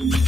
Yeah.